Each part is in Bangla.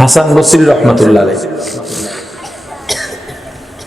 হাসান বসির রহমতুল্লাহ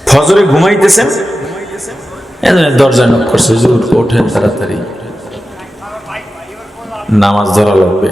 ফজরে ঘুমাইতেছেন? দরজা নক করছে। হুজুর ওঠেন তাড়াতাড়ি। নামাজ ধরা লাগবে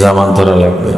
জামাত ধরা লাগবে।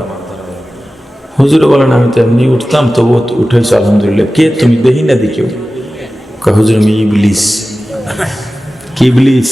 হুজুরে বলেন আমি তো এমনি উঠতাম তবু উঠেছো আলহামদুলিল্লাহ। কে? তুমি দেখি না কয়, হুজুর আমি ইবলিস। কি ইবলিস?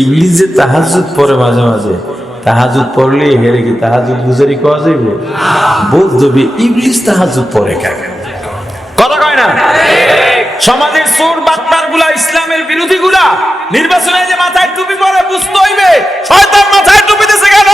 ইবলিস। যে তাহাজুদ পড়ে মাঝে মাঝে তাহাজুদ পড়লে, হেরে কি তাহাজুদ গুজারি কওয়া যাইব? বোধ দেবে ইবলিস তাহাজুদ পড়ে কাকে কথা কয় না? সমাজের সুর বাটপারগুলা, ইসলামের বিরোধী গুলা, নির্বাচনে যে মাথায় টুপি পরে বুঝতে হইবে, শয়তান মাথায় টুপি দিছে কেন?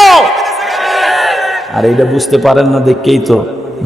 আর এটা বুঝতে পারেন না, দেখেই তো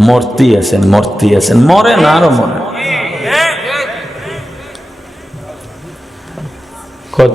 মরতি আছেন মরতি আছেন। মরে না আরও মরে।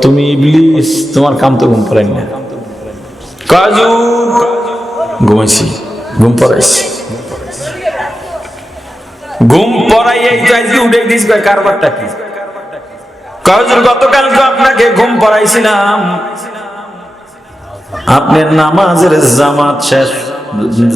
তুমি ইবলিস, তোমার কাম তো ঘুম পড়াই না। কাজু ঘুমাইছি ঘুম পড়াইছি। ঘুম পড়াই এই তো আজকে উঠে দিস কারবারটা কি? কাজুর গতকাল তো আপনাকে ঘুম পড়াইছিলাম। আপনার নামাজের জামাত শেষ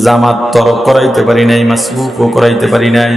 জামাত তরক করাইতে পারি নাই মাসবুকও করাইতে পারি নাই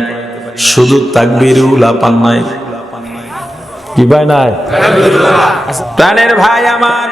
শুধু তাকবিরুল পান নাই। কি ভাই নাই? প্রাণের ভাই আমার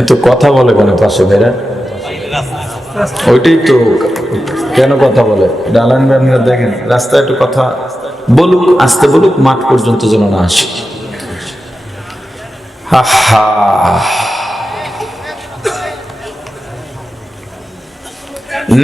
এত কথা বলে কেন পাশে ভাইরা। ওইটাই তো, কেন কথা বলে? ডালান আপনারা দেখেন, রাস্তায় একটু কথা বলুক, আসতে বলুক, মাঠ পর্যন্ত যেন না আসে। আহা।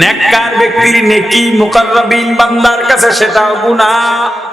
নেককার ব্যক্তির নেকি মুকাররাবিন বান্দার কাছে সেটাও গুনাহ।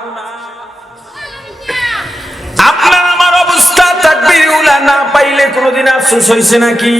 উলা না পাইলে কোনোদিন আফসোস হইছে নাকি?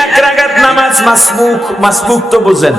এক রাগাত নামাজ মাসবুক মাসবুক তো বোঝেন।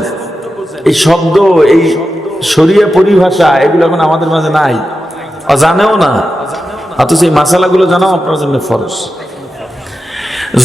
এই শব্দ, এই শরীয় পরিভাষা, এগুলো এখন আমাদের মাঝে নাই। জানেও না। অথচ এই মাসালাগুলো জানাও আপনার জন্য ফরজ।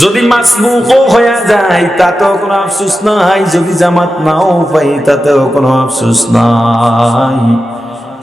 যদি মাসবুকও হয়ে যায়, তাতেও কোনো আফসোস নাই। যদি জামাত নাও পাই, তাতেও কোনো আফসোস নাই।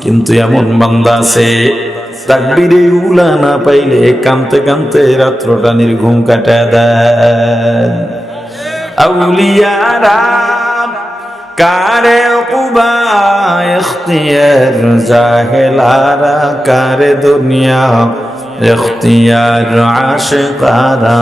কিন্তু এমন বান্দা আছে তাকবিরে উলা না পাইলে কানতে কানতে রাত্রটা নির্ঘুম কাটা আউলিয়ারা কারে কুবা জাহেলারা কারে দুনিয়া, ইখতিয়ার আশিকারা,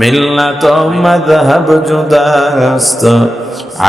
মিল্লাত মাযহাব জুদাস্ত,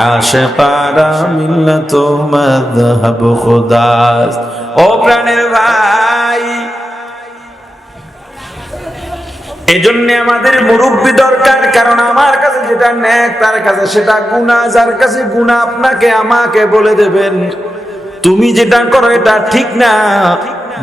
আশিকারা মিল্লাত মাযহাব খুদাস্ত। ও প্রাণের ভাই এজন্য আমাদের মুরব্বী দরকার, কারণ আমার কাছে যেটা ন্যাক তার কাছে সেটা গুণা যার কাছে গুণা আপনাকে, আমাকে বলে দেবেন। তুমি যেটা করো, এটা ঠিক না।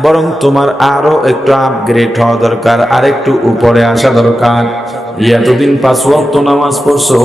বরং তোমার আরও একটু আপগ্রেড হওয়া দরকার, আর একটু উপরে আসা দরকার। এতদিন পাঁচ ওয়াক্ত নামাজ পড়ছো,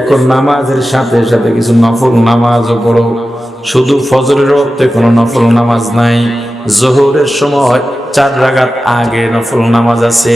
এখন নামাজের সাথে সাথে কিছু নফল নামাজও পড়ো। শুধু ফজরের ওয়াক্তে কোনো নফল নামাজ নাই, জোহরের সময় চার রাগাত আগে নফল নামাজ আছে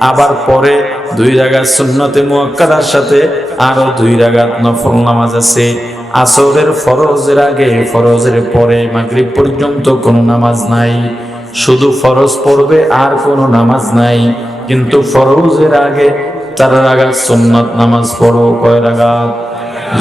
আবার পরে দুই রাগাত সুন্নতে মুয়াক্কাদার সাথে আরও দুই রাগাত নফল নামাজ আছে। আসরের ফরজের আগে, ফরজের পরে মাগরিব পর্যন্ত কোনো নামাজ নাই। শুধু ফরজ পড়বে আর কোনো নামাজ নাই। কিন্তু ফরজের আগে চার রাগাত সুন্নত নামাজ পড়ো, কয় রাগাত?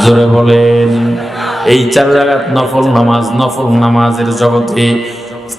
জোরে বলেন। এই চার রাগাত নফল নামাজ, নফল নামাজের জগতে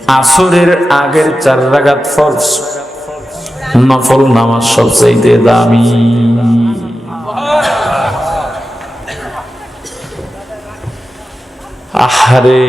আসরের আগের চার রাগাত ফরজ নফল নামাজ সবচাইতে দামি। আহারে।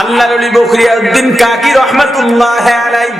আল্লাহ আলী বকরিয়াউদ্দিন কাকি রহমতুল্লাহ আলাই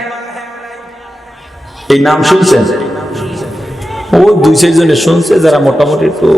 এই নাম শুনছেন? ও দুই চারজনে শুনছে যারা মোটামুটি একটু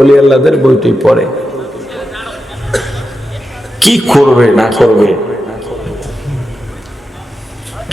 অলি আল্লাহদের বইটি পড়ে। কি করবে না করবে?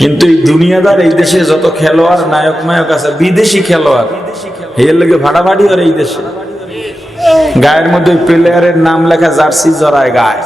কিন্তু এই দুনিয়াদার এই দেশে যত খেলোয়াড়, নায়ক নায়ক আছে, বিদেশি খেলোয়াড় এর লেগে ভাড়াভাড়ি আর এই দেশে। গায়ের মধ্যে প্লেয়ারের নাম লেখা জার্সি জড়ায় গায়ে।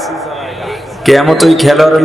কেমত ওই খেলোয়াড়ের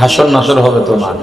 হাসর নাসর হবে তোমার।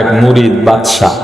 এক মুরিদ বাদশাহ।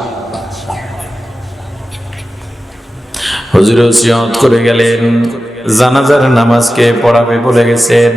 হুজুর ওসিয়ত করে গেলেন, জানাজার নামাজকে পড়াবে বলে গেছেন।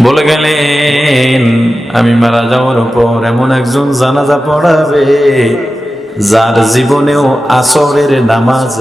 বলে গেলেন, আমি মারা যাওয়ার উপর এমন একজন জানাজা পড়াবে, যার জীবনেও আসরের নামাজ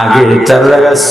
আগে চার রাগাস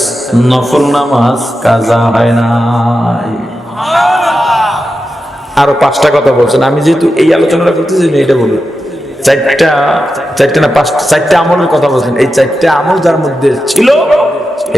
নফল নামাজ কাজা হয় নাই। আরও পাঁচটা কথা বলছেন। আমি যেহেতু এই আলোচনাটা করতেছি, এটা বলুন। চারটা চারটা না পাঁচটা, চারটা আমলের কথা বলছেন। এই চারটা আমল যার মধ্যে ছিল,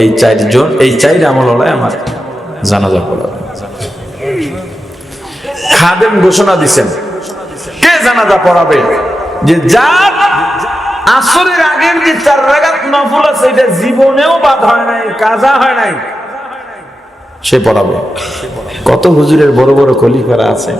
এই চারজন, এই চার আমল হলো আমার জানাজা পড়া খাদেম ঘোষণা দিছেন, কে জানাজা পড়াবে? যে যার আসরের আগের যে চার রাগাত নফল আছে, এটা জীবনেও বাদ হয় নাই, কাজা হয় নাই, সে পড়াবে। কত হুজুরের বড় বড় খলিফারা আছে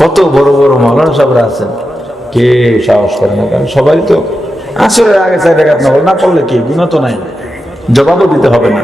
কত বড় বড় মৌলানা সাহেবরা আছেন। কে সাহস করে না কারণ সবাই তো আসরের আগে চার রাগাত নফল না পড়লে কি? গুণ তো নাই। জবাবও দিতে হবে না।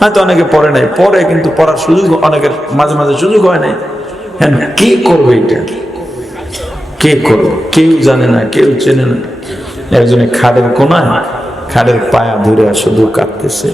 হয়তো অনেকে পড়ে নাই। পরে কিন্তু পড়ার সুযোগ অনেকের মাঝে মাঝে সুযোগ হয় নাই। হ্যাঁ কে করবে এটা? কে করবে? কেউ জানে না, কেউ চেনে না। একজনে খাড়ের কোনায় খাড়ের পায়া ধরে শুধু কাটতেছে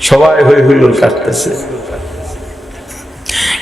সবাই হই হুল্লোর কাটতেছে।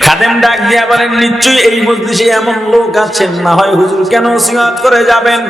খাদেম ডাক দিয়া বলেন, নিশ্চয়ই এই মজলিসে এমন লোক আছেন? না হয় হুজুর কেন সিহাত করে যাবেন?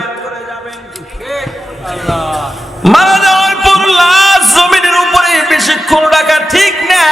মারা যাওয়ার পর লাশ জমিনের উপরে বেশিক্ষণ রাখা ঠিক না,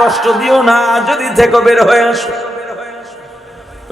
কষ্ট দিও না, যদি থেকে বের হয়ে আসো।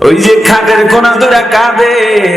ওই যে খাটের কোনা দুরা কাঁদে,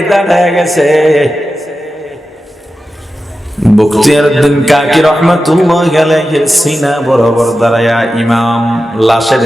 দাঁড়ায় গেছে। বখতিয়ার উদ্দিন কাকি রহমাতুল্লাহ আলাইহির সিনা বরাবর ইমাম, লাশের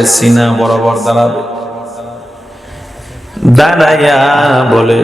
বলে,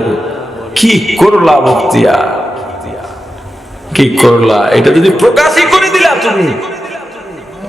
কি করলা কি করলা? এটা যদি প্রকাশই করে দিলা তুমি,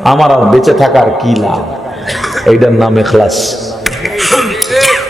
আমার আর বেঁচে থাকার কি লাভ? এইটার নাম এখলাস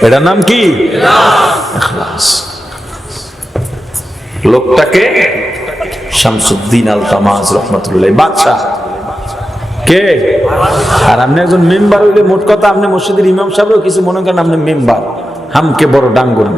এটার নাম কি? লোকটাকে শামসুদ্দিন আল তামাজ রহমতুল্লাহ। বাদশাহ। কে? আর আপনি একজন মেম্বার হইলে মোট কথা আপনি মসজিদের ইমাম সাহেবও কিছু মনে করেন আপনি মেম্বার। হামকে বড় ডাঙ্গর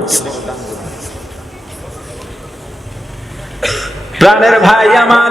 প্রাণের ভাই আমার,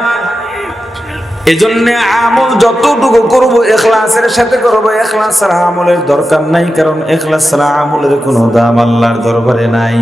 এজন্য আমল যতটুকু করব এখলাসের সাথে করব, এখলাস আমলের দরকার নাই, কারণ এখলাস আমলের কোনো দাম আল্লাহর দরবারে নাই।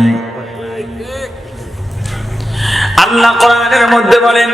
আল্লাহ কোরআনের মধ্যে বলেন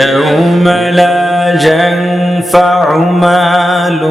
يوم لا ينفع مال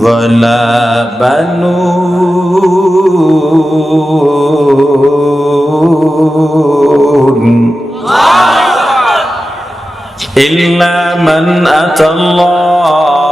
ولا بنون إلا من أتى الله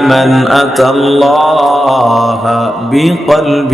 من أتى الله بقلب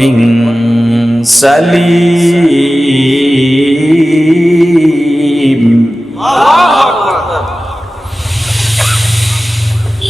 سليم.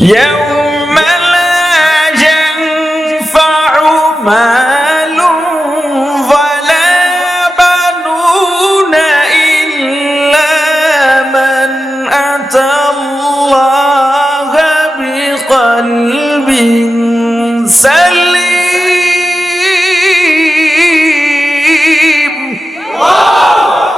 يوم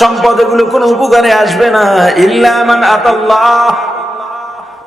সম্পদ এগুলো কোনো উপকারে আসবে না। ইল্লামান আতাল্লাহ।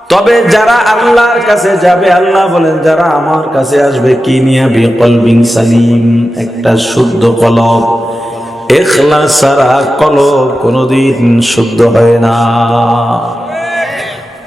তবে যারা আল্লাহর কাছে যাবে, আল্লাহ বলেন, যারা আমার কাছে আসবে, কি নিয়ে সালিম? একটা শুদ্ধ কলব। এখলাস ছাড়া কলব কোনোদিন শুদ্ধ হয় না।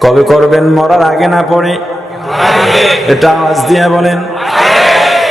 কবে করবেন? মরার আগে না পড়ে এটা আওয়াজ দিয়ে বলেন।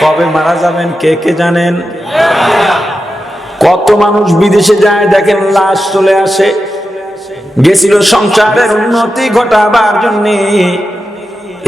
কবে মারা যাবেন? কে কে জানেন? কত মানুষ বিদেশে যায়, দেখেন লাশ চলে আসে। গেছিল সংসারের উন্নতি ঘটাবার জন্য।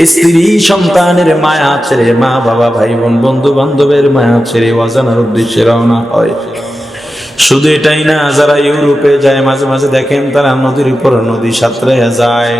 স্ত্রী সন্তানের মায়া ছেড়ে, মা, বাবা, ভাই, বোন বন্ধু বান্ধবের মায়া ছেড়ে অজানার উদ্দেশ্যে রওনা হয়। শুধু এটাই না, যারা ইউরোপে যায়, মাঝে মাঝে দেখেন তারা নদীর উপর নদী সাঁতরে যায়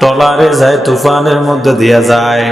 টলারে যায়, তুফানের মধ্যে দিয়ে যায়।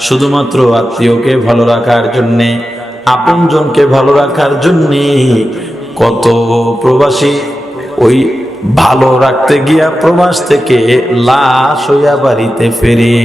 শুধুমাত্র আত্মীয়কে ভালো রাখার জন্যে আপনজনকে ভালো রাখার জন্যে কত প্রবাসী ওই ভালো রাখতে গিয়া প্রবাস থেকে লাশ হইয়া বাড়িতে ফেরে।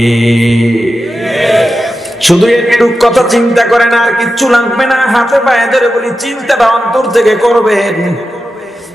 শুধু একটু কথা চিন্তা করেন আর কিচ্ছু লাগবে না, হাতে পায়ে ধরে বলি চিন্তাটা অন্তর থেকে করবেন।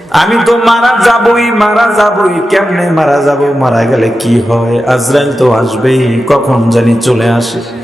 আমি তো মারা যাবই মারা যাবই, কেমনে মারা যাব? মারা গেলে কি হয়? আজরাইল তো আসবেই, কখন জানি চলে আসে।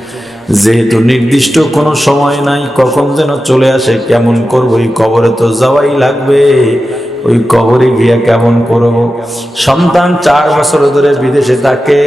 যেহেতু নির্দিষ্ট কোনো সময় নাই, কখন যেন চলে আসে, কেমন করব এই কবরে তো যাওয়াই লাগবে। ওই কবরে গিয়া কেমন করব? সন্তান চার বছর ধরে বিদেশে থাকে,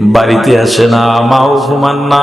বাড়িতে আসে না, মাও ঘুমান না,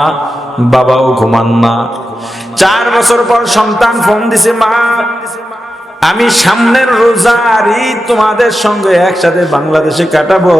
বাবাও ঘুমান না। চার বছর পর সন্তান ফোন দিছে, মা, আমি সামনের রোজার তোমাদের সঙ্গে একসাথে বাংলাদেশে কাটাবো।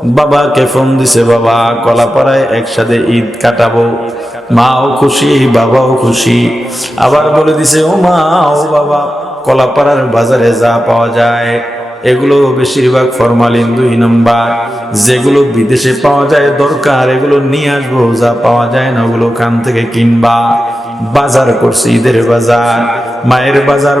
বাবাকে ফোন দিছে, বাবা, কলাপাড়ায় একসাথে ঈদ কাটাবো। মাও খুশি, বাবাও খুশি। আবার বলে দিছে, ও মা, ও বাবা, কলাপাড়ার বাজারে যা পাওয়া যায়। এগুলো বেশিরভাগ ফরমালিন দুই নাম্বার। যেগুলো বিদেশে পাওয়া যায় দরকার, এগুলো নিয়ে আসব। যা পাওয়া যায় না, ওগুলো খান থেকে কিনবা। বাজার করছে ঈদের বাজার। মায়ের বাজার,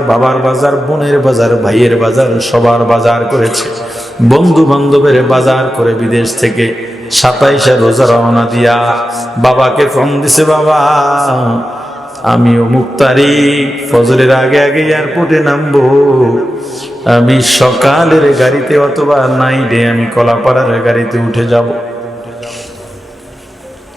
বাবার বাজার, বোনের বাজার, ভাইয়ের বাজার, সবার বাজার করেছে। বন্ধু বান্ধবের বাজার করে বিদেশ থেকে সাতাইশে রোজা রওনা দিয়া বাবাকে ফোন দিছে, বাবা আমি অমুক তারিখ ফজরের আগে আগে এয়ারপোর্টে নামবো। আমি সকালের গাড়িতে অথবা নাইডে আমি কলাপাড়ার গাড়িতে উঠে যাব।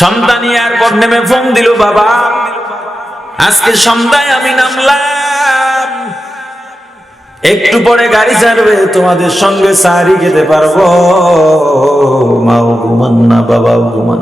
সন্তান এয়ারপোর্ট নেমে ফোন দিল, বাবা, আজকে সন্ধ্যায় আমি নামলাম। একটু পরে গাড়ি ছাড়বে, তোমাদের সঙ্গে সারি খেতে পারব। মাও ঘুমান না বাবাও ঘুমান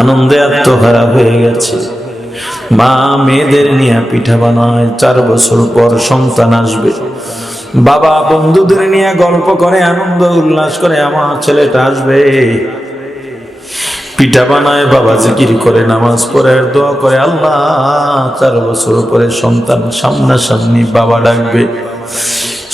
আনন্দে আত্মহারা হয়ে গেছে। মা মেয়েদের নিয়ে পিঠা বানায়, চার বছর পর সন্তান আসবে। বাবা বন্ধুদের নিয়ে গল্প করে, আনন্দ উল্লাস করে, আমার ছেলেটা আসবে। পিঠা বানায়, বাবা জিকির করে, নামাজ পড়ে, দোয়া করে, আল্লাহ চার বছর পরে সন্তান সামনাসামনি বাবা ডাকবে।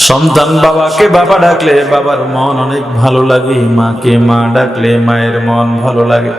সন্তান বাবাকে বাবা ডাকলে বাবার মন অনেক ভালো লাগে, মাকে মা ডাকলে মায়ের মন ভালো লাগে।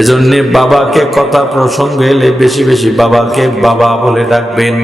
এজন্য বাবাকে কথা প্রসঙ্গে এলে বেশি বেশি বাবাকে বাবা বলে ডাকবেন,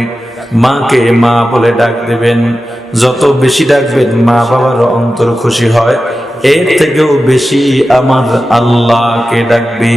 মাকে মা বলে ডাক দেবেন। যত বেশি ডাকবেন মা বাবার অন্তর খুশি হয়। এর থেকেও বেশি আমার আল্লাহকে ডাকবে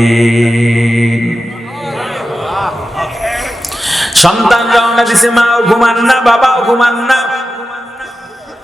সন্তান রওনা দিছে, মাও ঘুমান না, বাবাও ঘুমান না।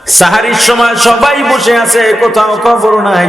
সাহারির সময় সবাই বসে আছে, কোথাও খবর নাই।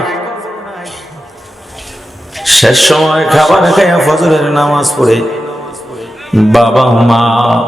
শেষ সময় খাবার খাইয়া ফজরের নামাজ পড়ে। বাবা, মা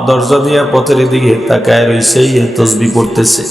দরজা দিয়া পথের দিকে তাকায় রইছে তসবি করতেছে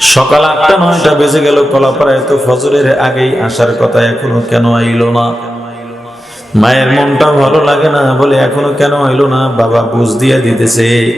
সকাল আটটা, নয়টা বেজে গেল, কলাপাড়ায় তো ফজরের আগেই আসার কথা এখনও কেন আইলো না? মায়ের মনটা ভালো লাগে না বলে এখনও কেন আইলো না? বাবা বুঝ দিয়ে দিতেছে।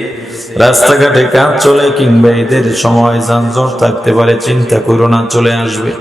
রাস্তাঘাটে কাজ চলে কিংবা এদের সময় যানজট থাকতে পারে, চিন্তা করো না, চলে আসবে।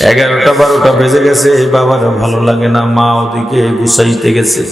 এগারোটা, বারোটা বেজে গেছে, বাবার ভালো লাগে না, মা ওদিকে গুছাইতে গেছে।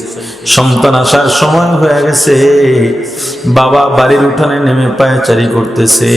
সন্তান আসার সময় হয়ে গেছে। বাবা বাড়ির উঠানে নেমে পায়চারি করতেছে।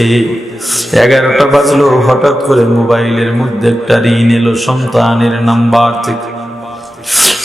এগারোটা বাজলো, হঠাৎ করে মোবাইলের মধ্যে একটা ঋণ এলো সন্তানের নাম্বার থেকে।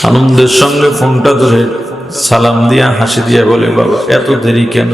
আনন্দের সঙ্গে ফোনটা ধরে সালাম দিয়া হাসি দিয়া বলে, বাবা, এত দেরি কেন?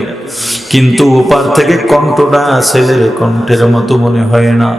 কিন্তু ওপার থেকে কণ্ঠটা ছেলের কণ্ঠের মতো মনে হয় না।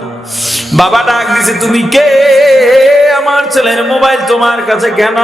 বাবা, ডাক দিছে, তুমি কে? আমার ছেলের মোবাইল তোমার কাছে কেন?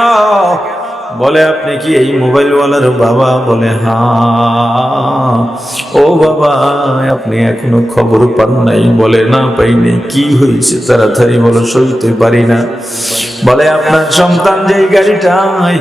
বলে, আপনি কি এই মোবাইল ওয়ালার বাবা? বলে, হা। ও বাবা, আপনি এখনও খবর পান নাই? বলে, না পাইনি। কি হয়েছে? তাড়াতাড়ি বলো, সইতে পারি না। বলে, আপনার সন্তান যে গাড়িটায়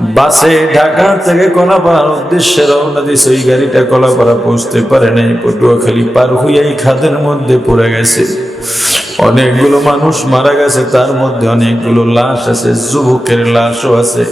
বাসে ঢাকা থেকে কলাপাড়ার উদ্দেশ্যে রওনা দিছে ওই গাড়িটা কলাপাড়া পৌঁছতে পারে নাই, পটুয়াখালী পার হইয়াই খাদের মধ্যে পড়ে গেছে। অনেকগুলো মানুষ মারা গেছে, তার মধ্যে অনেকগুলো লাশ আছে, যুবকের লাশও আছে।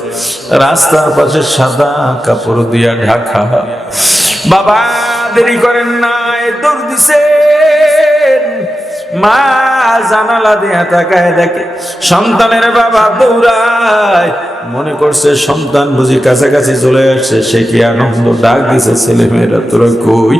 রাস্তার পাশে সাদা কাপড় দিয়া ঢাকা। বাবা, দেরি করেন না দৌড় দিছেন। মা জানালা দিয়া তাকায় দেখে, সন্তানের বাবা দৌড়ায় মনে করছে সন্তান বুঝি কাছাকাছি চলে আসছে, সে কি আনন্দ ডাক দিছে ছেলে মেয়েরা, তোরা কই?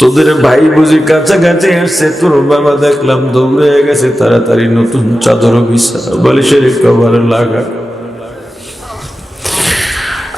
তোদের ভাই বুঝি কাছাকাছি আসছে, তোর বাবা দেখলাম দৌড়ে গেছে, তাড়াতাড়ি নতুন চাদর বিছা বালিশের কভার লাগা।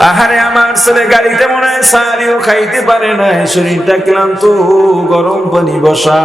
আহারে আমার ছেলে গাড়িতে মনে হয় সারিও খাইতে পারে না শরীরটা ক্লান্ত, গরম পানি বসা।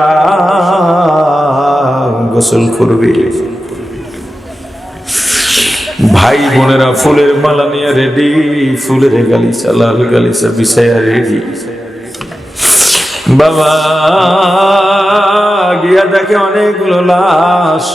গোসল করবে। ভাই বোনেরা, ফুলের মালা নিয়ে রেডি ফুলের গালিচা লাল গালিচা বিছায়া রেডি বাবা, গিয়া দেখে অনেকগুলো লাশ।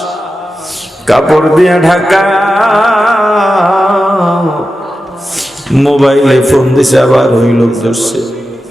কাপড় দিয়ে ঢাকা মোবাইলে ফোন দিছে, আবার ওই লোক ধরছে,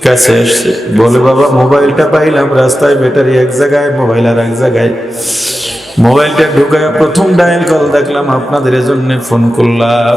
কাছে আসছে। বলে, বাবা, মোবাইলটা পাইলাম, রাস্তায় ব্যাটারি এক জায়গায়, মোবাইল আর এক জায়গায়। মোবাইলটা ঢুকায় প্রথম ডায়াল কল দেখলাম, আপনাদের জন্য ফোন করলাম।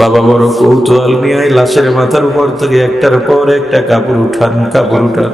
বাবা বড় কৌতূহল নিয়ে লাশের মাথার উপর থেকে একটার পর একটা কাপড় উঠান কাপড় উঠান।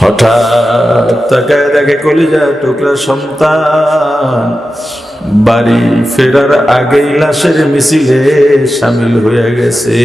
হঠাৎ তাকায় দেখে কলিজা টুকরা সন্তান। বাড়ি ফেরার আগেই লাশের মিছিলে সামিল হয়ে গেছে।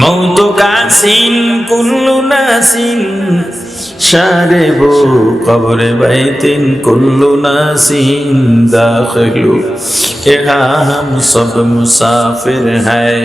মৌত কাসিন কুল্লু নাসিন সারে বো কবরে বাইতিন, কুল্লু নাসিন দাখলু। এহা হাম সব মুসাফির হ্যায়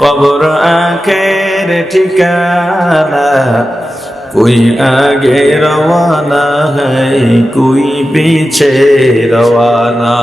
কবর আখের ঠিকানা کوئی آگے রওয়ানা ہے کوئی پیچھے রওয়ানা?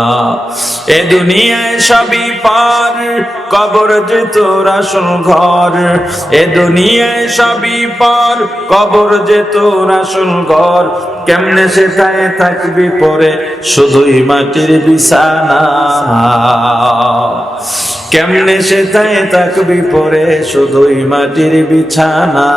এ দুনিয়ায় সবই পার, কবর যেত তোর ঘর। এ দুনিয়ায় সবই পার, কবর যেত তোর ঘর। কেমনে সেটায় থাকবি পরে, শুধুই মাটির বিছানা। কেমনে সেটায় থাকবি পরে, শুধুই মাটির বিছানা।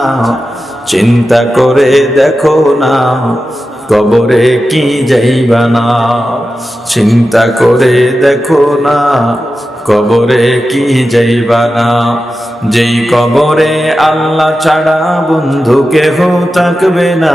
চিন্তা করে দেখো না, কবরে কি যাইবা না। চিন্তা করে দেখো না, কবরে কি যাইবা না। যেই কবরে আল্লাহ ছাড়া বন্ধু কেহ থাকবে না।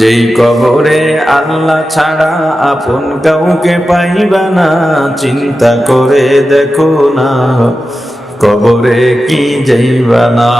যেই কবরে আল্লাহ ছাড়া আপন কাউকে পাইবা না। চিন্তা করে দেখো না, কবরে কি যাইবা না।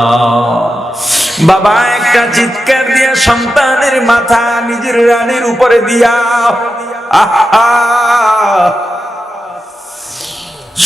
বাবা, একটা চিৎকার দিয়া সন্তানের মাথা নিজের রানের উপরে দিয়া।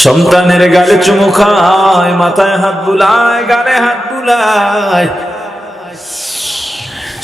সন্তানের গালে চুমু খায়, মাথায় হাত বুলায়, গালে হাত বুলায়।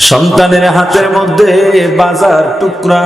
সন্তানের হাতের মধ্যে বাজার টুকরা,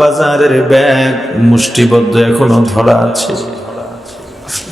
বাজারের ব্যাগ মুষ্টিবদ্ধ এখনও ধরা আছে।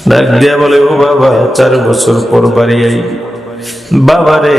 ডাক দিয়া বলে, ও বাবা, চার বছর পর বাড়ি বাবারে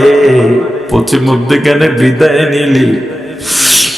কেন বিদায় নিলি?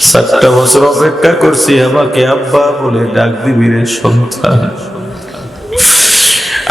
সাতটা বছর অপেক্ষা করছি, আমাকে আব্বা বলে ডাক দিবি রে সন্তান।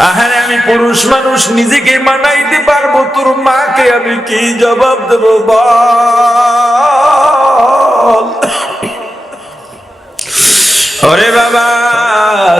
আহারে, আমি পুরুষ মানুষ, নিজেকে মানাইতে পারব, তোর মাকে আমি কি জবাব দেব ওরে বাবা,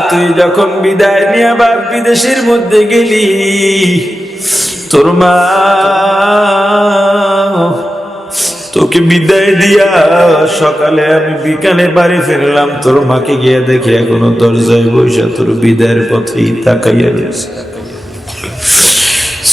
তুই যখন বিদায় নিয়ে আবার বিদেশের মধ্যে গেলি তোর মা, তোকে বিদায় দিয়া সকালে আমি বিকালে বাড়ি ফিরলাম। তোর মাকে গিয়ে দেখি এখনও দরজায় বসে তোর বিদায়ের পথেই তাকাইয়া রয়েছে।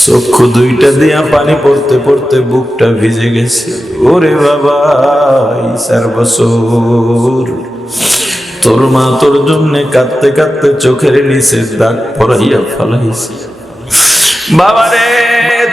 চক্ষু দুইটা দিয়া পানি পড়তে পড়তে বুকটা ভিজে গেছে। ওরে বাবা, এই চার বছর। তোর মা তোর জন্য কাঁদতে কাঁদতে চোখের নিচে দাগ পরাইয়া ফলাইছে। বাবারে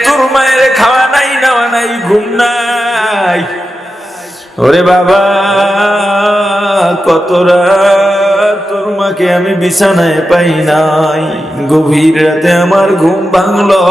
তোর মায়ের খাওয়া নাই, নেওয়া নাই, ঘুম নাই। ওরে বাবা, কত রাত তোর মাকে আমি বিছানায় পাই নাই। গভীর রাতে আমার ঘুম ভাঙলো।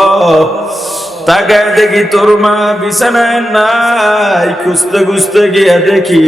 তাকায় দেখি তোর মা বিছানায় নাই। খুঁজতে খুঁজতে গিয়া দেখি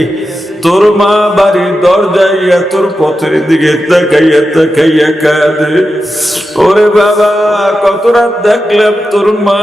তোর মা বাড়ির দরজায় তোর পথের দিকে তাকাইয়া তাকাইয়া কাঁদে। ওরে বাবা, কত রাত দেখলাম তোর মা।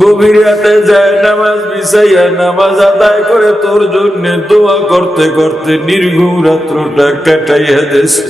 গভীর রাতে যায় নামাজ বিছাইয়া নামাজ আদায় করে তোর জন্য দোয়া করতে করতে নির্ঘুম রাত্রটা কাটাইয়া দেছে।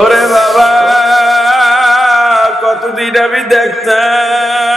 ওরে বাবা, কতদিন আমি দেখতাম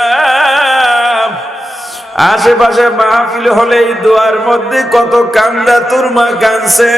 আশেপাশে মাহফিল হলে এই দোয়ার মধ্যে কত কান্দা তোর মা কানছে।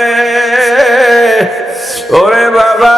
ওরে বাবা,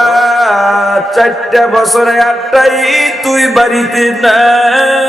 চারটা বছরে আটটাই তুই বাড়িতে নাই।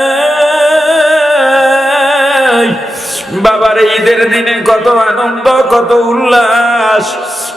বাবার ঈদের দিনে কত আনন্দ, কত উল্লাস।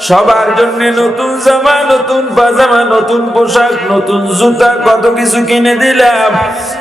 সবার জন্য নতুন জামা, নতুন পাজামা, নতুন পোশাক, নতুন জুতা, কত কিছু কিনে দিলাম।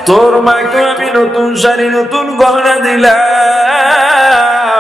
তোর মাকে আমি নতুন শাড়ি, নতুন গহনা দিলাম।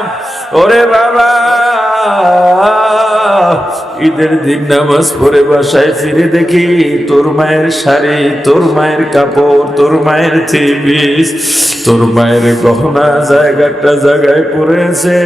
ওরে বাবা। ঈদের দিন নামাজ পড়ে বাসায় ফিরে দেখি তোর মায়ের শাড়ি, তোর মায়ের কাপড়, তোর মায়ের থিবিস তোর মায়ের গহনা জায়গাটা জায়গায় পড়েছে।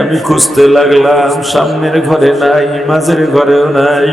আমি খুঁজতে লাগলাম সামনের ঘরে নাই, মাঝের ঘরেও নাই।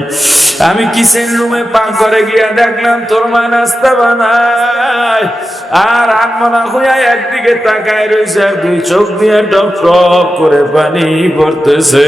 আমি কিচেন রুমে পা করে গিয়া দেখলাম তোর মা নাস্তা বানায়। আর আনমনা হইয়া একদিকে তাকায় রয়েছে আর দুই চোখ দিয়ে টপ টপ করে পানি পড়তেছে।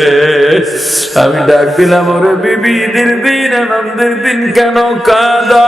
আমি ডাক দিলাম, ওরে বিবি ঈদের দিন আনন্দের দিন কেন কাঁদা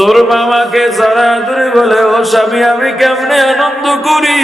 তোর মামাকে যারা দূরে বলে, ও স্বামী, আমি কেমনে আনন্দ করি?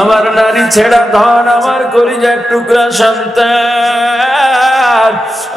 আমার নারী ছেড়া ধন আমার করি কলিজার টুকরা সন্তান।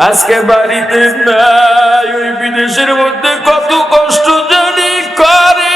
আজকে বাড়িতে নাই, ওই বিদেশের মধ্যে কত কষ্ট জানি করে।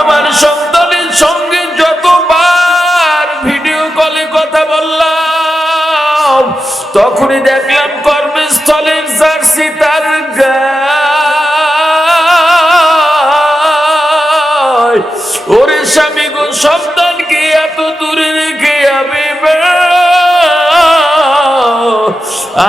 আমার সন্তানের সঙ্গে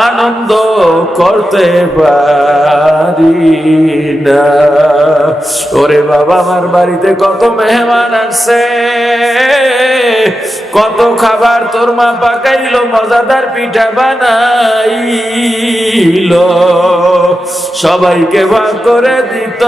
আনন্দ করতে পারি না। ওরে বাবা, আমার বাড়িতে কত মেহমান আসছে। কত খাবার তোর মা পাকাইলো, মজাদার পিঠা বানাইল। সবাইকে ভাগ করে দিত।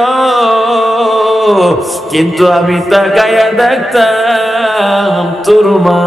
কিন্তু আমি তাকাইয়া দেখতাম তোর মা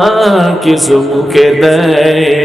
কিছু মুখে দেয়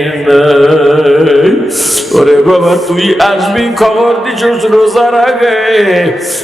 ওরে বাবা, তুই আসবি? খবর দিছিস রোজার আগে?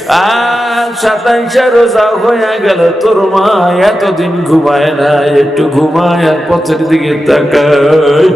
আর সাতাইশে রোজা হয়ে গেল, তোর মা এতদিন ঘুমায় না, একটু ঘুমায় আর পথের দিকে তাকায়।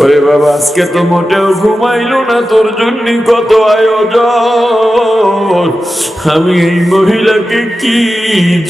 ওরে বাবা, আজকে তো মোটেও ঘুমাইলো না, তোর জন্য কত আয়োজন। আমি এই মহিলাকে কি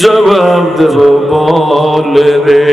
জবাব দেব বলে রে?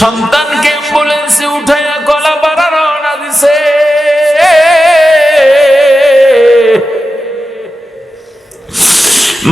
সন্তানকে অ্যাম্বুলেন্সে উঠাইয়া কলা পাড়া রওনা দিছে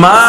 মা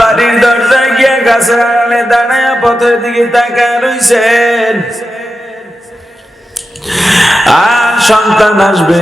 বাড়ির দরজায় গিয়া গাছের আড়ালে দাঁড়ায় পথের দিকে তাকায় রইছেন। আর সন্তান আসবে।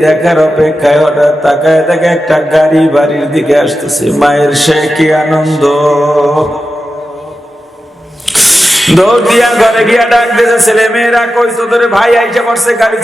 দেখার অপেক্ষায় হঠাৎ তাকায় দেখে একটা গাড়ি বাড়ির দিকে আসতেছে। মায়ের সে কি আনন্দ।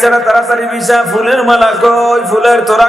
ছাড়া, তাড়াতাড়ি ফুলের মালা ফুলের তোরা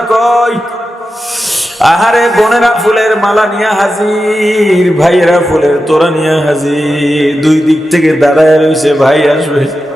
ফুলের মালা নিয়ে হাজির, ভাইয়েরা ফুলের তোরা নিয়ে হাজির। দুই দিক থেকে দাঁড়ায় রয়েছে ভাই আসবে।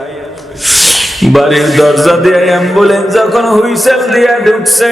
বাড়ির দরজা দিয়ে অ্যাম্বুলেন্স যখন হুইসেল দিয়া ঢুকছে,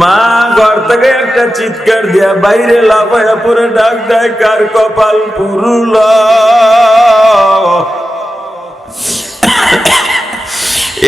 মা ঘর থেকে একটা চিৎকার দিয়া বাইরে লাফায়া পরে ডাক দেয়, কার কপাল পুরুল?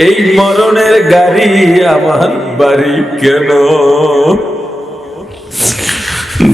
এই মরণের গাড়ি আমার বাড়ি কেন?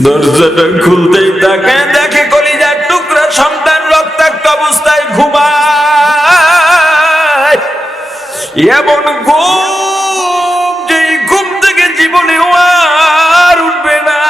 দরজাটা খুলতেই তাকে দেখে কলিজার টুকরা সন্তান রক্তাক্ত অবস্থায় ঘুমায়। এমন ঘুম যে ঘুম থেকে জীবনে আর উঠবে না।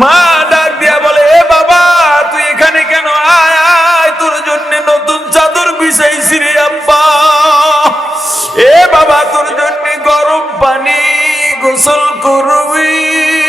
মা ডাক দিয়া বলে, এ বাবা, তুই এখানে কেন আয়, তোর জন্য নতুন চাদর বিছাইছি রে আব্বা। এ বাবা, তোর জন্য গরম পানি গোসল করবি।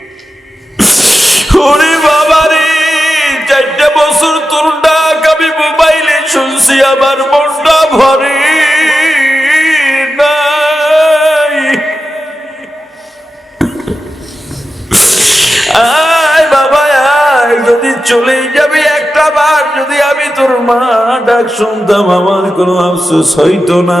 মা ডাক শুনতাম, আমার কোনো আফসোস হইতো না।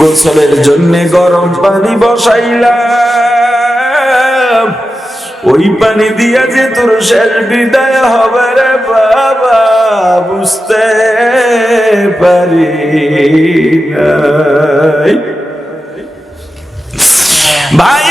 গোসলের জন্য গরম পানি বসাইলাম। ওই পানি দিয়া যে তোর শেষ বিদায় হবে রে বাবা, বুঝতে পারি ভাই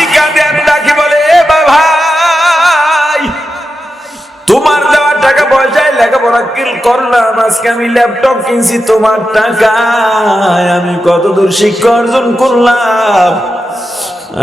লেখাপড়া কিল করলাম, আজকে আমি ল্যাপটপ কিনছি, তোমার টাকায় আমি কতদূর শিক্ষা অর্জন করলাম?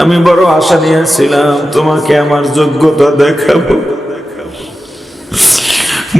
আমি বড় আশা নিয়েছিলাম, তোমাকে আমার যোগ্যতা দেখাবো।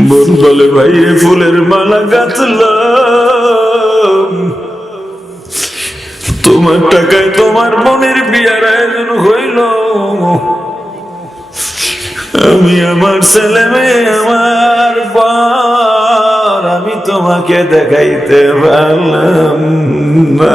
বোন বলে ভাই ফুলের মালা গাছলাম তোমার টাকায় তোমার মনের বিয়ার আয়োজন হইল। আমি আমার ছেলে মেয়ে, আমার পর আমি তোমাকে দেখাইতে পারলাম না।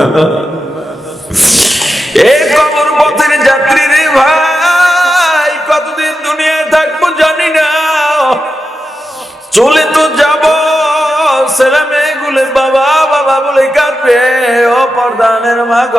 এ কবর পথের যাত্রী রে ভাই, কতদিন থাকব জানি না। চলে তো যাব, ছেলে মেয়েগুলো বাবা বাবা বলে কাঁদবে, ও পর্দানের মাগ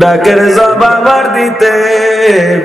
ডাকের জবাবার দিতে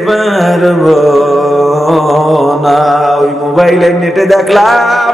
পারব না। ওই মোবাইলে নেটে দেখলাম,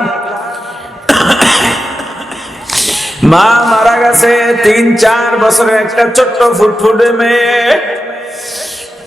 মা মারা গেছে তিন, চার বছরের একটা ছোট্ট ফুটফুটে মেয়ে।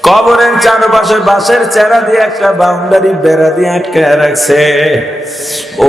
কবরের চারপাশে বাঁশের চেরা দিয়ে একটা বাউন্ডারি বেড়া দিয়ে আটকে রাখছে।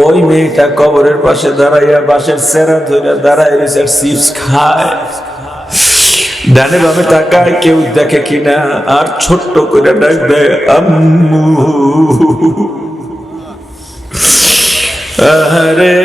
ওই মেয়েটা কবরের পাশে দাঁড়াইয়া বাঁশের চেরা ধরে দাঁড়াই রয়েছে চিপস খায়। ডানে বামে তাকায় কেউ দেখে কিনা, আর ছোট্ট করে ডাক দেয় আম্মু। আরে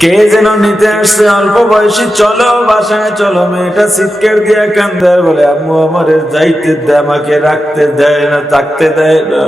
কে যেন নিতে আসছে অল্প বয়সী, চলো বাসায়, চলো, মেয়েটা চিৎকার দিয়ে কান্দার বলে, আম্মু, আমার যাইতে দেয় আমাকে রাখতে দেয় না, থাকতে দেয় না।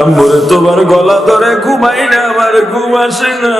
আম্মুরে তোমার গলা ধরে, ঘুমাই না, আমার ঘুম আসে না।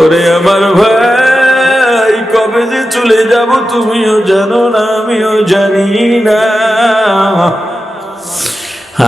ওরে আমার ভাই, কবে যে চলে যাব তুমিও জানো না, আমিও জানি না।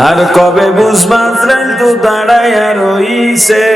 আর কবে বুঝবাত্রেন তো দাঁড়ায় রইছে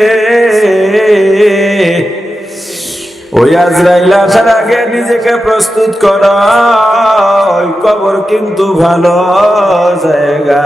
ওই আজরাইল আসার আগে নিজেকে প্রস্তুত কর কবর কিন্তু ভালো জায়গা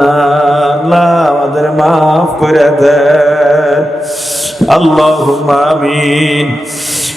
না। আল্লাহ আমাদের মাফ করে দেন আল্লাহুম্মা আমিন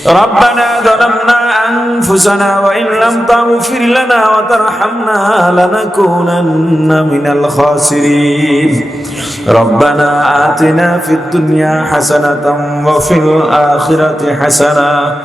ربنا ظلمنا أنفسنا وإن لم تغفر لنا وترحمنا لنكونن من الخاسرين ربنا آتنا في الدنيا حسنة وفي الآخرة حسنة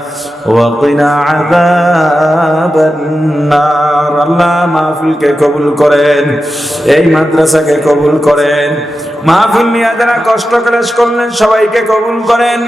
কবুল করেন, এই কবুল করেন। মাহফিল যারা কষ্ট ক্লেশ করলেন, সবাইকে কবুল করেন।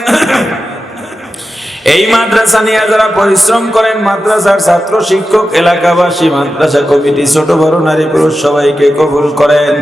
এই মাদ্রাসা নিয়ে যারা পরিশ্রম করেন, মাদ্রাসার ছাত্র, শিক্ষক, এলাকাবাসী, মাদ্রাসা কমিটি, ছোট, বড়, নারী, পুরুষ, সবাইকে কবুল করেন।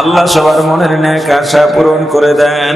আল্লাহ সবার মনের নেক আশা পূরণ করে দেন।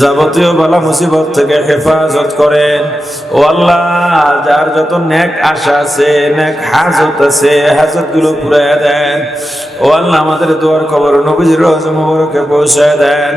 যাবতীয় বালা মুসিবত থেকে হেফাজত করেন। ও আল্লাহ, যার যত নেক আশা আছে, নেক হাজত আছে হাজতগুলো পুরাই দেন। ও আল্লাহ, আমাদের দোয়ার খবর নবীজির রহজ মুবারকে পৌঁছায় দেন।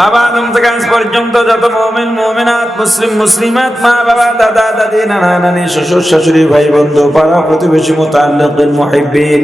বাবা আদম থেকে আজ পর্যন্ত যত মুমিন, মুমিনাত, মুসলিম, মুসলিমাত, মা, বাবা, দাদা, দাদি, নানা, নানি, শ্বশুর, শাশুড়ি, ভাই, বন্ধু, পাড়া প্রতিবেশী মুতাআল্লিকিন মুহিব্বিন,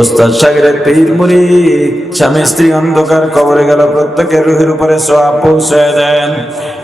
ওস্তাদ শাগিরের পীর, মুরিদ, স্বামী, স্ত্রী, অন্ধকার কবরে গেল প্রত্যেকের রুহের উপরে সওয়াব পৌঁছায় দেন।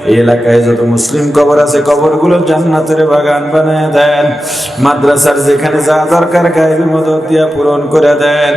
এই এলাকায় যত মুসলিম কবর আছে, কবরগুলো জান্নাতের বাগান বানায় দেন। মাদ্রাসার যেখানে যা দরকার গায়েবী মদত দিয়া পূরণ করে দেন।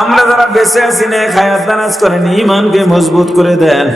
আমরা যারা বেঁচে আছি না খায়াত দানাজ করেন ইমানকে মজবুত করে দেন।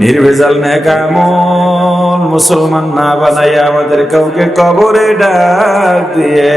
নির্ভেজাল নেক আমল মুসলমান না বানাইয়া আমাদের কাউকে কবরে ডাক দিয়ে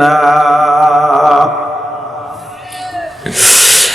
না।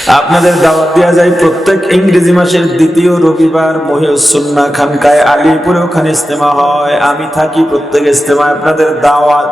আপনাদের দাওয়াত দেওয়া যায় প্রত্যেক ইংরেজি মাসের দ্বিতীয় রবিবার মহিউসুন্না খানকায় আলিপুরে ওখানে ইস্তেমা হয়। আমি থাকি প্রত্যেক ইস্তেমায় আপনাদের দাওয়াত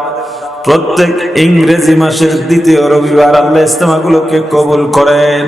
প্রত্যেক ইংরেজি মাসের দ্বিতীয় রবিবার আল্লাহ ইস্তেমাগুলোকে কবুল করেন।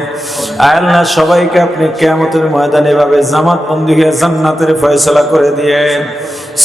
আল্লাহ, সবাইকে আপনি কেয়ামতের ময়দান এভাবে জামাত বন্দি হয়ে জান্নাতের ফয়সলা করে দিয়েন।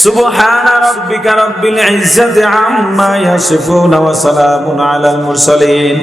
সুবহান রাব্বিকা রাব্বিল ইজ্জাতি আম্মা ইয়াসিফুন ওয়া আলাল মুরসালিন।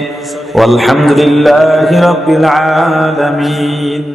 ওয়ালহামদুলিল্লাহি রাব্বিল আলামিন।